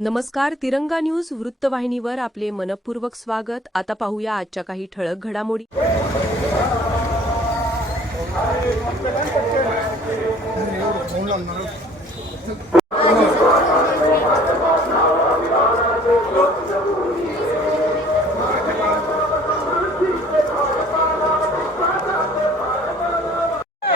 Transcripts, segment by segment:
नमस्कार तिरंगा न्यूज वृत्तवाहिनीवर आपले मनपूर्वक स्वागत. आता पाहूया आजच्या काही ठळक घडामोडी.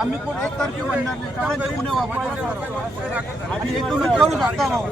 आम्ही कोण एक तारखे म्हणणार नाही कारण ते पुणे वापरायचं आणि एक तुम्ही करू शकता भाऊ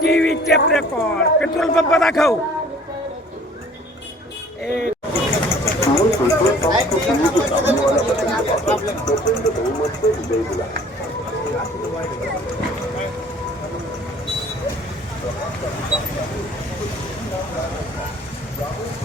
टीव्हीचे टेप पेट्रोल पंप दाखव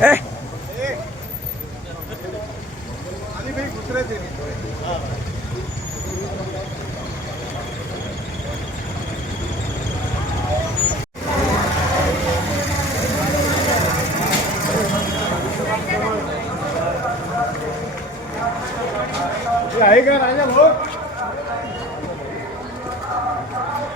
ए, आणि भाई दुसरे ते आहे का राजा भाऊ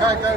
काय काय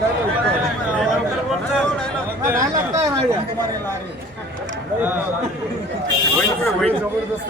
जबरदस्त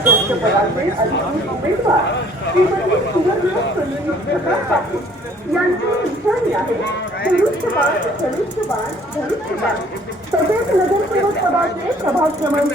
पदाचे अधिकृत उमेदवार श्रीमती सुवर्णा प्रकाश पाटील यांची आहे धनुष्यबाण धनुष्यबाण धनुष्यबाण तसेच नगरसेवक पदाचे प्रभाग क्रमांक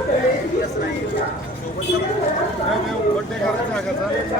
करण्याची इच्छा. बड्डे करायचा आहे का सर? एका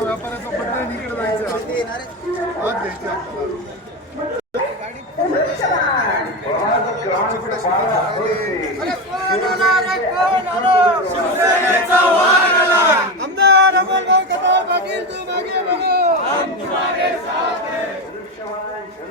व्यापाऱ्याचा बड्डे निकडे जायचं आज घ्यायचं आपल्याला.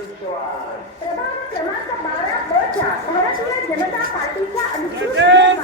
प्रभाग क्रमांक बारा ब च्या भारतीय जनता पार्टीच्या अधिकृत उमेदवार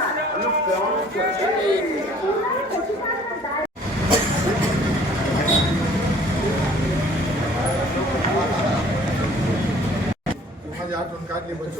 माझी आठवण काढली पण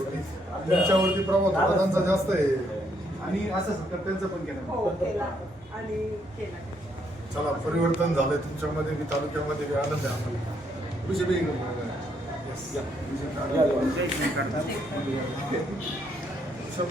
शेवटी तुमच्यावरती प्रभाव दादांचा जास्त आहे. आणि असं त्यांचं पण केलं. चला परिवर्तन झालंय तुमच्यामध्ये बी तालुक्यामध्ये बी आनंद आहे आम्हाला. बी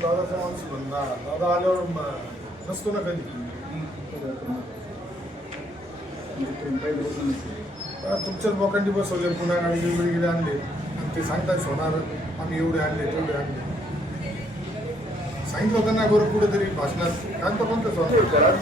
दादाचा माणूस म्हणणार दादा आल्यावर म- नसतो ना कधी? हा, तुमच्याच लोकांनी बसवले पुन्हा गाडी वेगवेगळे आणले. आणि ते सांगतात सोनार आम्ही एवढे आणले तेवढे आणले. सांगितलं होतं ना बरं कुठेतरी भाषणात काय तर कोणतं सोनार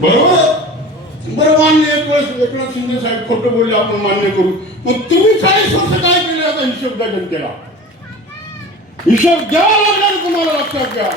बरोबर बरं मान्य एक वेळेस एकनाथ शिंदे साहेब खोटं बोलले आपण मान्य करू. मग तुम्ही चाळीस वर्ष काय केले आता हिशोब द्या जनतेला हिशोब द्यावा लागणार तुम्हाला लक्षात घ्या.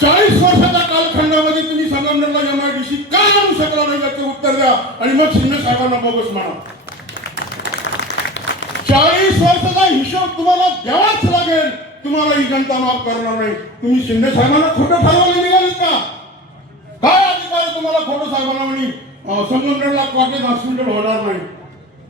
चाळीस वर्षाच्या कालखंडामध्ये तुम्ही संगमनेरला एमआयडीसी काय आणू शकला नाही याचं उत्तर द्या? आणि मग शिंदे साहेबांना बोगस म्हणा चाळीस वर्षाचा हिशोब तुम्हाला द्यावाच लागेल. तुम्हाला ही जनता माफ करणार नाही. तुम्ही शिंदे साहेबांना खोटं ठरवायला निघालेत का? काय अधिकार तुम्हाला खोटं साहेबांना म्हणी? संगमनेरला कॉटेज हॉस्पिटल होणार नाही.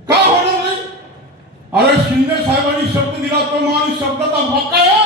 का होणार नाही? अरे शिंदे साहेबांनी शब्द दिला तो माणूस शब्दाचा मक्का आहे.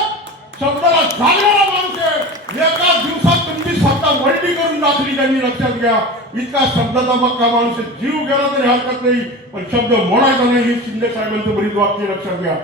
शब्दाला जागणारा माणूस आहे. एका दिवसात तुमची सत्ता वळली करून दाखली त्यांनी लक्षात घ्या. इतका शब्दाचा मक्का माणूस जीव गेला तरी हरकत नाही पण शब्द म्हणायचा नाही हे शिंदे साहेबांचं बरीच वाक्य लक्षात घ्या.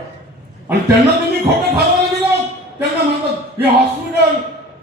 आणि त्यांना तुम्ही खोटं ठरवायला दिलं. त्यांना म्हणतात हे हॉस्पिटल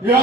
या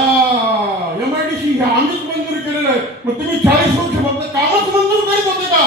एमआयडीसी हे आम्हीच मंजूर केलेलं आहे. मग तुम्ही चाळीस वर्ष फक्त कामच मंजूर करीत होते का?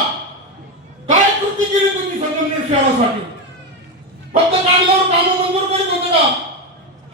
काय कृती केली तुम्ही संगमनेर शहरासाठी? फक्त काढल्यावर काम मंजूर करीत होते का?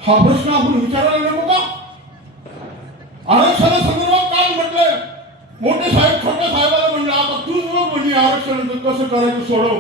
हा प्रश्न आपण विचारायला नको का आरक्षणासंदर्भात काल म्हटलंय मोठे साहेब छोट्या साहेबाला म्हणलं आता तूच बघ म्हणजे आरक्षणाचं कसं करायचं सोडव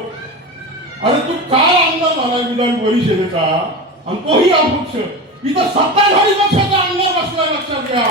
अरे तू काय आमदार झालाय विधान परिषदेचा आणि तोही अपक्ष इथं सत्ताधारी पक्षाचा आमदार बसलाय लक्षात घ्या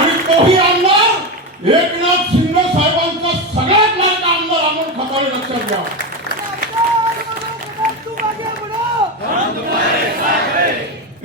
आणि तोही आमदार एकनाथ शिंदे साहेबांचा सगळ्यात लाडका आमदार अमोल खताळे लक्षात घ्या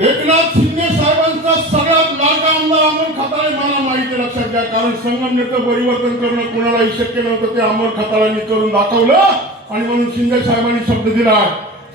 एकनाथ शिंदे साहेबांचा सगळ्यात लाडका आमदार अमोल खताळे मला माहिती आहे, लक्षात घ्या. कारण संगमनेरचं परिवर्तन करणं कुणालाही शक्य नव्हतं ते अमोल खताळांनी करून दाखवलं आणि म्हणून शिंदे साहेबांनी शब्द दिला.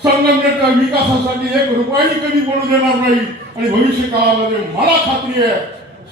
संगमनेरच्या विकासासाठी एक रुपयाही कधी बोलू देणार नाही. आणि भविष्य काळामध्ये मला खात्री आहे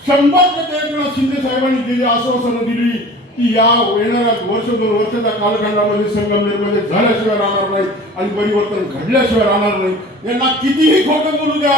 शंभर टक्के एकनाथ शिंदे साहेबांनी दिली आश्वासनं दिली. की या येणाऱ्या वर्ष दोन वर्षाच्या कालखंडामध्ये संगमनेरमध्ये झाल्याशिवाय राहणार नाही आणि परिवर्तन घडल्याशिवाय राहणार नाही. यांना कितीही खोटं बोलू द्या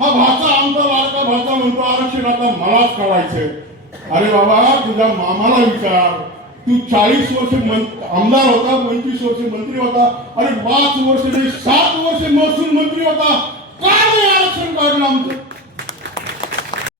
हा भाचा आमचा लाडका भाचा म्हणतो आरक्षण आता मलाच काढायचंय. अरे बाबा तुझ्या मामाला विचार. तू चाळीस वर्ष आमदार होता पंचवीस वर्ष मंत्री होता. अरे पाच वर्ष सात वर्ष महसूल मंत्री होता. काय नाही आरक्षण काढलं आमचं?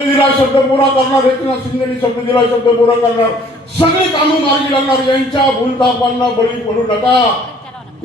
दिला शब्द पुरा करणार एकनाथ शिंदेनी शब्द दिला शब्द पुरा करणार. सगळी कामं मार्गी लागणार यांच्या भूलतापांना बळी पडू नका.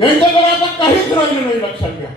यांच्याकडे आता काहीच राहिलं नाही लक्षात घ्या.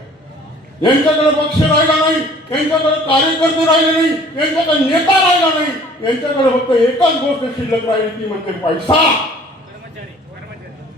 यांच्याकडे पक्ष राहिला नाही यांच्याकडे कार्यकर्ते राहिले नाही यांच्याकडे नेता राहिला नाही यांच्याकडे फक्त एकच गोष्ट शिल्लक राहिली ती म्हणजे पैसा.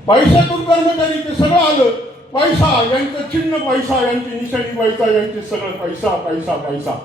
पैशातून कर्मचारी ते सगळं आलं. पैसा यांचं चिन्ह पैसा यांची निशाणी पैसा यांचे सगळं पैसा पैसा पैसा.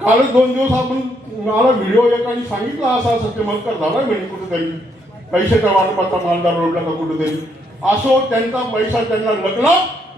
कालच दोन दिवस आपण मला व्हिडिओ एकाने सांगितला असा असं चमत्कार झाला म्हणे कुठेतरी. पैशाच्या वाटपाचा मालदार रोडला का कुठेतरी. असो त्यांचा पैसा त्यांना लगला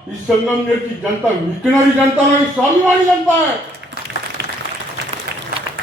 ही संगमनेरची जनता विकणारी जनता नाही स्वाभिमानी जनता आहे.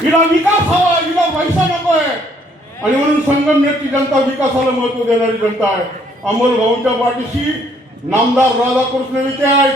हिला विकास हवा हिला पैसा नकोय आहे. आणि म्हणून संगमनेरची जनता विकासाला महत्त्व देणारी जनता आहे. अमोल भाऊंच्या पाठीशी नामदार राधाकृष्ण विखे आहेत.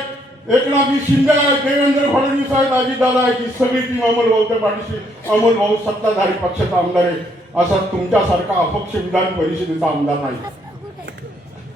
एकनाथजी शिंदे आहेत देवेंद्र फडणवीस आहेत अजितदादा आहेत ही सगळी टीम अमोल भाऊच्या पाठीशी. अमोल भाऊ सत्ताधारी पक्षाचा आमदार आहे. असा तुमच्यासारखा अपक्ष विधान परिषदेचा आमदार नाही.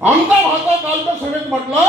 आमचा भाचा कालच्या सभेत म्हटलं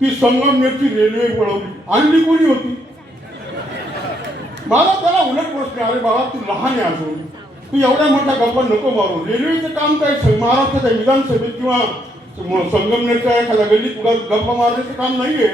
की संगमनेरची रेल्वे पळवली आणली कोणी होती? मला त्याला उलट प्रश्न अरे बाबा तू लहान आहे अजून. तू एवढ्या मोठ्या गप्पा नको मारू. रेल्वेचं काम काय महाराष्ट्राच्या विधानसभेत किंवा संगमनेरच्या एखाद्या गल्लीत उगा गप्पा मारण्याचं काम नाहीये.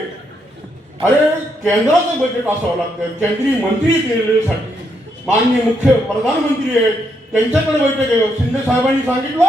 अरे केंद्राचं बजेट असावं लागतं. केंद्रीय मंत्री रेल्वेसाठी माननीय मुख्य प्रधानमंत्री आहेत. त्यांच्याकडे बैठक आहे. शिंदे साहेबांनी सांगितलं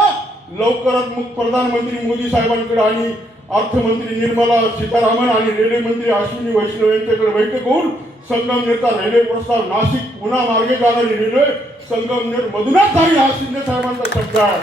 लवकरात प्रधानमंत्री मोदी साहेबांकडे आणि अर्थमंत्री निर्मला सीतारामन आणि रेल्वे मंत्री अश्विनी वैष्णव यांच्याकडे बैठक होऊन संगमनेरचा रेल्वे प्रस्ताव नाशिक पुणा मार्गे जाणारी रेल्वे संगमनेर मधूनच जाईल हा शिंदे साहेबांचा शब्द आहे.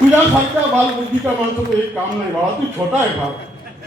तुझ्यासारख्या बालबुद्धीच्या माणसाचं हे काम नाही बाळा. तू छोटा आहे फार.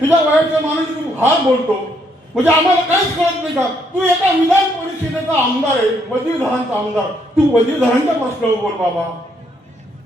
तुझ्या वयाच्या माणूस तू हा बोलतो. म्हणजे आम्हाला काहीच कळत नाही का? तू एका विधान परिषदेचा आमदार आहे वजीरधरांचा आमदार. तू वजीरधरांच्या प्रश्नावर बोल बाबा.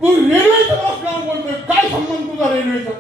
तू रेल्वेच्या प्रश्नावर बोलतोय. काय संबंध तुझा रेल्वेचा?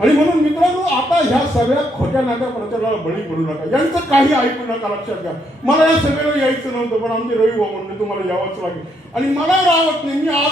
आणि म्हणून मित्रांनो आता ह्या सगळ्या खोट्या नाट्या प्रचाराला बळी पडू नका. यांचं काही ऐकू नका लक्षात घ्या. मला या सगळ्याला यायचं नव्हतं पण आमचे रवी भाऊ म्हणले तुम्हाला यावंच लागेल. आणि मला राहत नाही. मी आज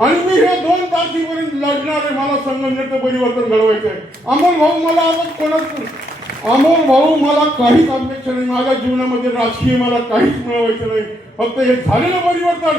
आणि मी हे दोन तारखेपर्यंत लढणार आहे मला संघटनेचं परिवर्तन घडवायचं आहे अमोल भाऊ मला आता कोणाच अमोल भाऊ मला काहीच अपेक्षा नाही. माझ्या जीवनामध्ये राजकीय मला काहीच मिळवायचं नाही. फक्त हे झालेलं परिवर्तन.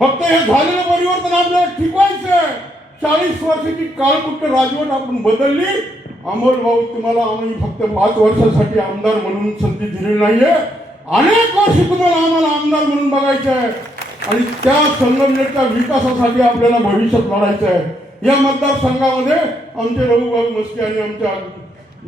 फक्त हे झालेलं परिवर्तन आपल्याला टिकवायचं चाळीस वर्षाची काळकुट्ट राजवट आपण बदलली. अमोल भाऊ तुम्हाला आम्ही फक्त पाच वर्षासाठी आमदार म्हणून संधी दिलेली नाहीये. अनेक वर्ष तुम्हाला आम्हाला आमदार म्हणून बघायचं आहे. आणि त्या संगमनेरच्या विकासासाठी आपल्याला भविष्यात लढायचं आहे. या मतदारसंघामध्ये आमचे रघुभाऊ मस्के आणि आमच्या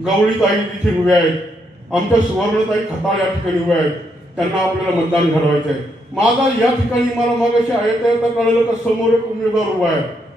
गवळीताई तिथे उभे आहेत. आमच्या सुवर्णताई खताळ या ठिकाणी उभे आहेत. त्यांना आपल्याला मतदान घडवायचं आहे. माझा या ठिकाणी मला मागाशी आहे त्या कळलं का समोर एक उमेदवार उभा आहे.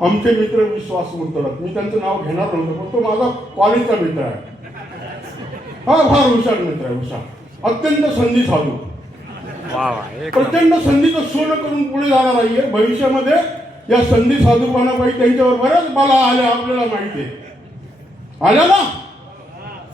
आमचे मित्र विश्वास म्हणतात. मी त्यांचं नाव घेणार नव्हतं पण तो माझा कॉलेजचा मित्र आहे. हा फार हुशार मित्र आहे हुशार. अत्यंत संधी साधू. प्रचंड संधीचं सोनं करून पुढे जाणार आहे भविष्यामध्ये या संधी साधूपणापायी त्यांच्यावर बऱ्याच बाला आल्या आपल्याला माहिती आहे. आल्या ना?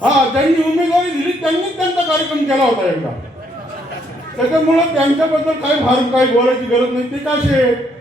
हा त्यांनी उमेदवारी दिली त्यांनीच त्यांचा कार्यक्रम केला होता एकदा. त्याच्यामुळं त्यांच्याबद्दल काय फार काय बोलायची गरज नाही. ते कसे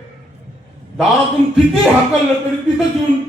दारातून किती हाकललं तरी तिथंच येऊन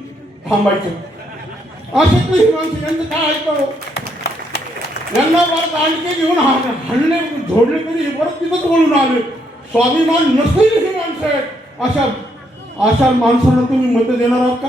थांबायचं. असं नाही माणसं यांचं काय ऐकावं हो? यांना परत आणखी घेऊन हा- हाणले झोडले तरी परत तिथंच वळून आले. स्वाभिमान नसेल ही माणसं आहेत अशा अशा माणसांना तुम्ही मत देणार आहात का?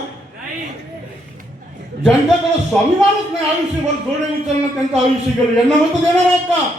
ज्यांच्याकडे स्वाभिमानच नाही आयुष्यभर जोडे उचलणं त्यांचं आयुष्य गेलं. यांना मत देणार आहात का?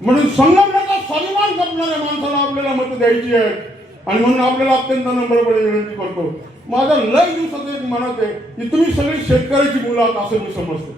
म्हणून संगमनेरचा स्वाभिमान जपणाऱ्या माणसाला आपल्याला मत द्यायची आहे. आणि म्हणून आपल्याला अत्यंत नम्रपणे विनंती करतो. माझा लय दिवसाचं एक मनात आहे की तुम्ही सगळी शेतकऱ्याची मुलं आहात असं मी समजतो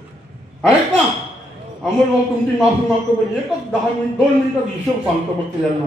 आहेत ना? अमोल भाऊ तुमची माफी मागतो पण एकच दहा मिनिट दोन मिनिटात हिशोब सांगतो फक्त यांना.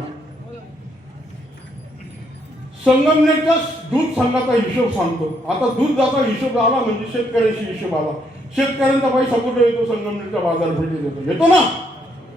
संगमनेरच्या दूध संघाचा हिशोब सांगतो. आता दूध जाता हिशोब आला म्हणजे शेतकऱ्याशी हिशोब आला. शेतकऱ्यांचा पैसा कुठे येतो? संगमनेरच्या बाजारपेठेत येतो. येतो ना?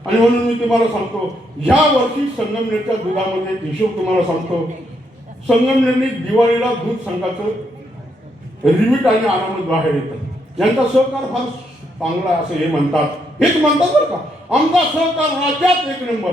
आणि म्हणून मी तुम्हाला सांगतो ह्या वर्षी संगमनेरच्या दुधामध्ये एक हिशोब तुम्हाला सांगतो संगमनेरने दिवाळीला दूध संघाचं रिमिट आणि आरामात बाहेर येतं. यांचा सहकार फार चांगला असं हे म्हणतात. हेच म्हणतात बरं का? आमचा सहकार राज्यात एक नंबर.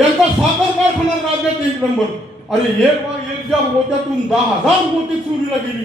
यांचा साखर कारखाना राज्यात एक नंबर. अरे एक बा एक ज्या मोत्यातून दहा हजार मोती चोरीला गेली.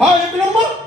हा एक नंबर?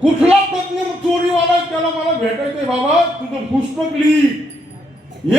कुठला तज्ञ चोरीवाला त्याला मला भेटायचंय बाबा? तुझं पुस्तक लिही.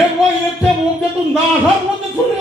एक बा एकच्या मोत्यातून दहा हजारमध्ये चोरी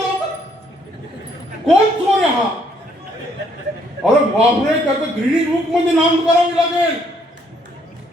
कोण चोर हा? अरे बापरे त्याचं ग्रीडी बुकमध्ये नोंद करावी लागेल.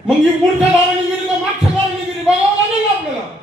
मग ही पुढच्या दाराने गेली का मागच्या दाराने गेली? बघावं लागेल आपल्याला.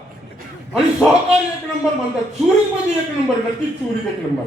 आणि सहकारी एक नंबर म्हणतात. चोरी मध्ये एक नंबर नक्कीच चोरी एक नंबर.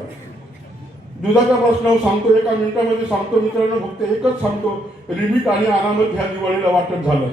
दुधाचा प्रश्नावर सांगतो एका मिनिटामध्ये सांगतो मित्रांनो फक्त एकच सांगतो रिमिट आणि अनामत ह्या दिवाळीला वाटप झालं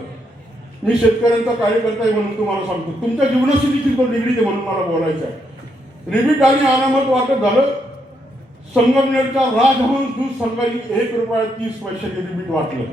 मी शेतकऱ्यांचा कार्यकर्ता आहे म्हणून तुम्हाला सांगतो. तुमच्या जीवनाशी देखील तो निगडीत आहे म्हणून मला बोलायचं आहे. रिमिट आणि अनामत वाटप झालं संगमनेरच्या राजहंस दूध संघाने एक रुपया तीस पैशाचे रिमिट वाटलं.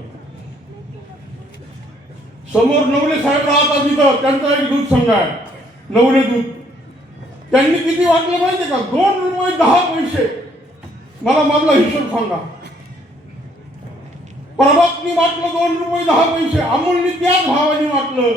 समोर नवले साहेब राहतात तिथं त्यांचा एक दूध संघ आहे नवले दूध. त्यांनी किती वाटलं माहितीये का? दोन रुपये दहा पैसे. मला मागला हिशोब सांगा. प्रभातनी वाटलं दोन रुपये दहा पैसे अमूलनी त्याच भावाने वाटलं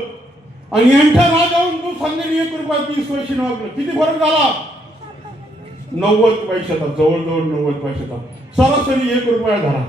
आणि यांच्या राजाहून दूध संघाने एक रुपया तीस पैसे वाटलं किती फरक झाला? नव्वद पैशाचा जवळजवळ नव्वद पैशाचा. सरासरी एक रुपया धरा.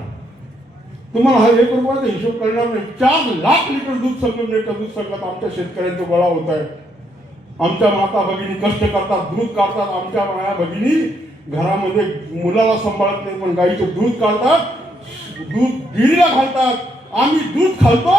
तुम्हाला हा एक रुपयाचा हिशोब करणार नाही. चार लाख लिटर दूध संगमनेरच्या दूध संघात आमच्या शेतकऱ्यांचा गोळा होत आहे आमच्या माता भगिनी कष्ट करतात दूध काढतात. आमच्या माया भगिनी घरामध्ये मुलाला सांभाळत नाही पण गाईचं दूध काढतात दूध डिरीला घालतात. आम्ही दूध खालतो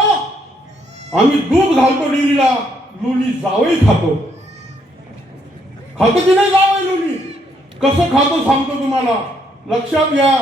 आम्ही दूध घालतो डिरीला लोणी जावई खातो. खातो की नाही जावई लोणी? कसं खातो सांगतो तुम्हाला. लक्षात घ्या.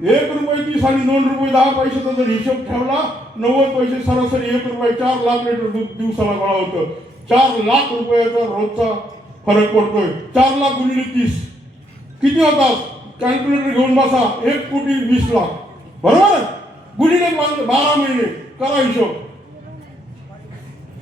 एक रुपये तीस आणि दोन रुपये दहा पैशाचा जर हिशोब ठेवला नव्वद पैसे सरासरी एक रुपये चार लाख लिटर दूध दिवसाला गोळा होतं. चार लाख रुपयाचा रोजचा फरक पडतोय. चार लाख गुणिले तीस. किती होतात कॅल्क्युलेटर घेऊन बसा एक कोटी वीस लाख. बरोबर? गुणिले बारा महिने करा हिशोब.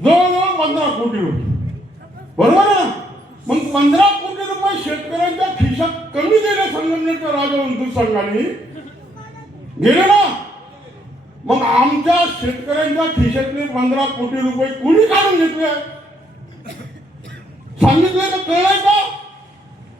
जवळजवळ पंधरा कोटी रुपये. बरोबर ना? मग पंधरा कोटी रुपये शेतकऱ्यांच्या खिशात कमी दिले संगमनेरच्या राजवंतू संघाने गेले ना? मग आमच्या शेतकऱ्यांच्या खिशातले पंधरा कोटी रुपये कुणी काढून घेतले? सांगितले तर कळलंय का?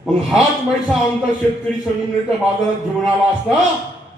मग हाच पैसा आमचा शेतकरी संगमनेरच्या बाजारात घेऊन आला असता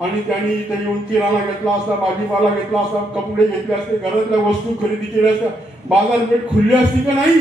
आणि त्यांनी इथे येऊन किराणा घेतला असता भाजीपाला घेतला असता कपडे घेतले असते घरातल्या वस्तू खरेदी केल्या असत्या बाजारपेठ खुलली असती का नाही?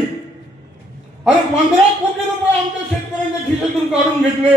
अरे पंधरा कोटी रुपये आमच्या शेतकऱ्यांच्या खिशातून काढून घेतले.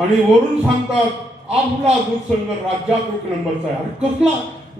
आणि वरून सांगतात आपला दूध संघ राज्यात एक नंबरचा आहे. अरे कसला?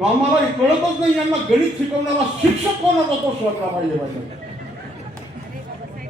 आम्हाला कळतच नाही यांना गणित शिकवणारा शिक्षक कोणाचा तो शोधला पाहिजे पाहिजे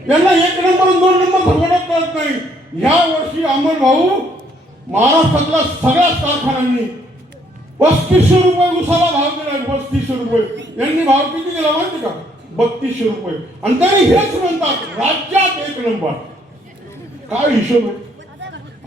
यांना एक नंबर दोन नंबर भरगडत कळत नाही. या वर्षी अमर भाऊ महाराष्ट्रातल्या सगळ्याच कारखान्यांनी पस्तीसशे रुपये उसाला भाव दिला पस्तीसशे रुपये. यांनी भाव किती दिला माहिती का? बत्तीसशे रुपये. आणि तरी हेच म्हणतात राज्यात एक नंबर. काय हिशोब आहे?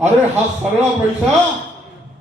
अरे हा सगळा पैसा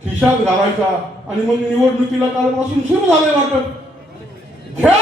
खिशात घालायचा आणि मग निवडणुकीला कालपासून सुरू झाले वाटत. घ्या!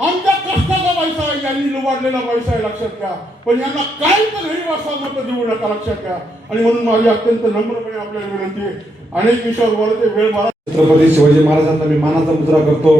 आमच्या कष्टाचा पैसा आहे यांनी लुबाडलेला पैसा आहे लक्षात घ्या. पण यांना काही तर घरी वासा मत देऊ नका लक्षात घ्या. आणि म्हणून माझी अत्यंत नम्रपणे आपल्याला विनंती आहे. अनेक विषयावर ते वेळ मला छत्रपती शिवाजी महाराजांना मी मानाचा मुद्रा करतो.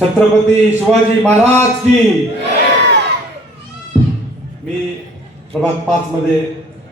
छत्रपती शिवाजी महाराज की मी प्रभाग पाच मध्ये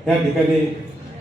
या ठिकाणी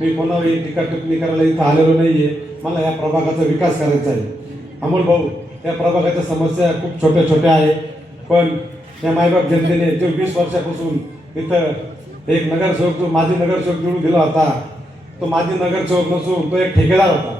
मी कोणावरही टीका टिप्पणी करायला इथं आलेलो नाहीये. मला या प्रभागाचा विकास करायचा आहे. अमोल भाऊ त्या प्रभागाच्या समस्या खूप छोट्या छोट्या आहेत पण त्या मायबाप जनतेने जे वीस वर्षापासून इथं एक नगरसेवक जो माजी नगरसेवक निवडून दिला होता तो माजी नगरसेवक नसून तो एक ठेकेदार होता.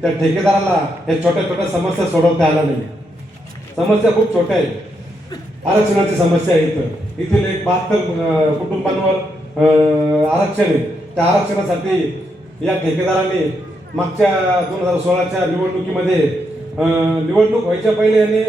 त्या ठेकेदाराला या छोट्या छोट्या समस्या सोडवता आल्या नाही. समस्या खूप छोट्या आहेत. आरक्षणाची समस्या आहे इथं. इथून एक बहात्तर कुटुंबांवर आरक्षण आहे. त्या आरक्षणासाठी या ठेकेदाराने मागच्या दोन हजार सोळाच्या निवडणुकीमध्ये निवडणूक व्हायच्या पहिले यांनी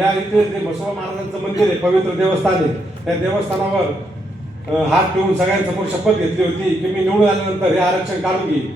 या इथे जे बसवा महाराजांचं मंदिर आहे पवित्र देवस्थान आहे त्या देवस्थानावर हात ठेवून सगळ्यांसमोर शपथ घेतली होती की मी निवडून आल्यानंतर हे आरक्षण काढून घेईन.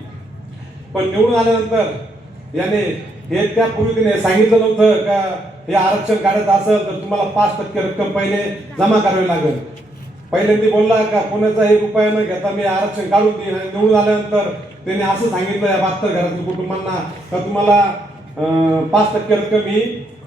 पण निवडून आल्यानंतर याने हे त्यापूर्वी तिने सांगितलं नव्हतं का हे आरक्षण काढायचं असेल तर तुम्हाला पाच टक्के रक्कम पहिले जमा करावी लागेल. पहिल्यांदा बोलला का कोणाचाही उपाय न घेता मी आरक्षण काढून देईन. आणि निवडून आल्यानंतर त्यांनी असं सांगितलं या बहात्तर घरातील कुटुंबांना का तुम्हाला पाच टक्के रक्कम ही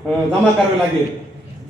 जमा करावी लागेल.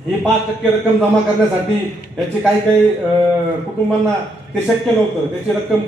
ही पाच टक्के रक्कम जमा करण्यासाठी याची काही काही कुटुंबांना ते शक्य नव्हतं. त्याची रक्कम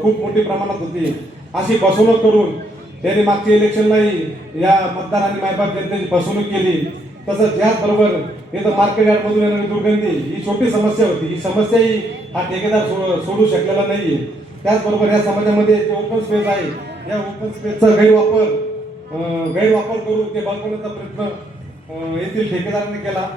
खूप मोठी प्रमाणात होती. अशी फसवणूक करून त्यांनी मागच्या इलेक्शनलाही या मतदार आणि मायबाप जनतेची फसवणूक केली. तसंच याचबरोबर इथं मार्केट यार्डमधून येणारी दुर्गंधी ही छोटी समस्या होती. ही समस्याही हा ठेकेदार सो- सोडू शकलेला नाहीये. त्याचबरोबर या समाजामध्ये जे ओपन स्पेस आहे या ओपन स्पेसचा गैरवापर गैरवापर करून ते बनवण्याचा प्रयत्न येथील ठेकेदारांनी केला.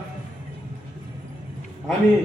आणि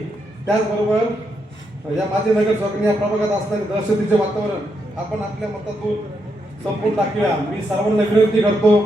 त्याचबरोबर या माझे नगर चौकणी या प्रभागात असणारे दहशतीचे वातावरण आपण आपल्या मतातून संपून टाकूया. मी सर्वांना विनंती करतो.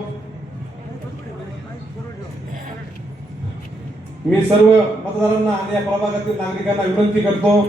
मी सर्व मतदारांना आणि या प्रभागातील नागरिकांना विनंती करतो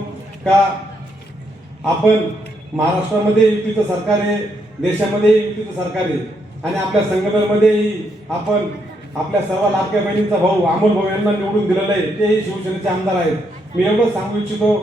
का आपण महाराष्ट्रामध्ये युतीचं सरकार आहे देशामध्ये युतीचं सरकार आहे. आणि आपल्या संघटनेमध्येही आपण आपल्या सर्व लाडक्या बहिणींचा भाऊ अमोल भाऊ यांना निवडून दिलेलं आहे. तेही शिवसेनेचे आमदार आहेत. मी एवढंच सांगू इच्छितो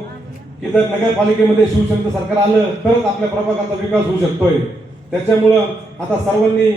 की जर नगरपालिकेमध्ये शिवसेनेचं सरकार आलं तरच आपल्या प्रभागाचा विकास होऊ शकतोय. त्याच्यामुळं आता सर्वांनी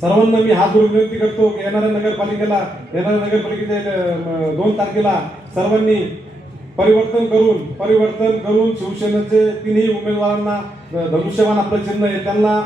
सर्वांना मी हात जोडून विनंती करतो की येणाऱ्या नगरपालिकेला येणाऱ्या नगरपालिकेच्या दोन तारखेला सर्वांनी परिवर्तन करून परिवर्तन करून शिवसेनेचे तिन्ही उमेदवारांना अं, धनुष्यबाण आपलं चिन्ह आहे. त्यांना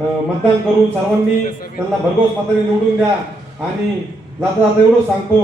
मतदान करून सर्वांनी त्यांना भरघोस मताने निवडून द्या. आणि जाता जाता एवढं सांगतो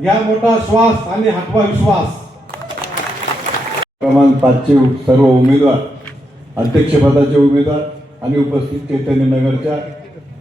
घ्या मोठा श्वास आणि हटवा विश्वास. क्रमांक पाचचे सर्व उमेदवार अध्यक्षपदाचे उमेदवार आणि उपस्थित चैतन्य नगरच्या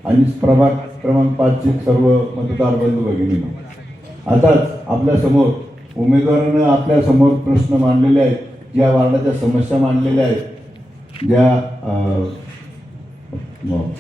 आणि प्रभाग क्रमांक पाचचे सर्व मतदार बंधू भगिनी आताच आपल्यासमोर उमेदवारानं आपल्यासमोर प्रश्न मांडलेले आहेत. ज्या वार्डाच्या समस्या मांडलेल्या आहेत. ज्या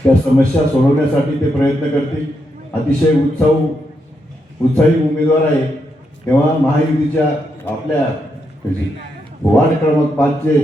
त्या समस्या सोडवण्यासाठी ते प्रयत्न करतील. अतिशय उत्साह उत्साही उमेदवार आहे. तेव्हा महायुतीच्या आपल्या वार्ड क्रमांक पाचचे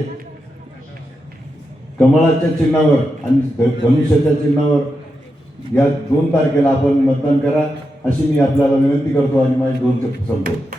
कमळाच्या चिन्हावर आणि धनुष्याच्या चिन्हावर या दोन तारखेला आपण मतदान करा अशी मी आपल्याला विनंती करतो आणि माझे दोन संपवतो.